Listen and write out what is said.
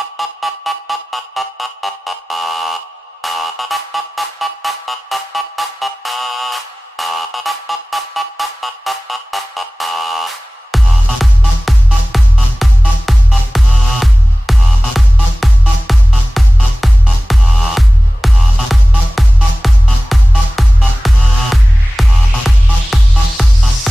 ha ha ha